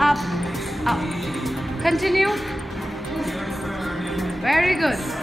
up, up. Continue. Very good.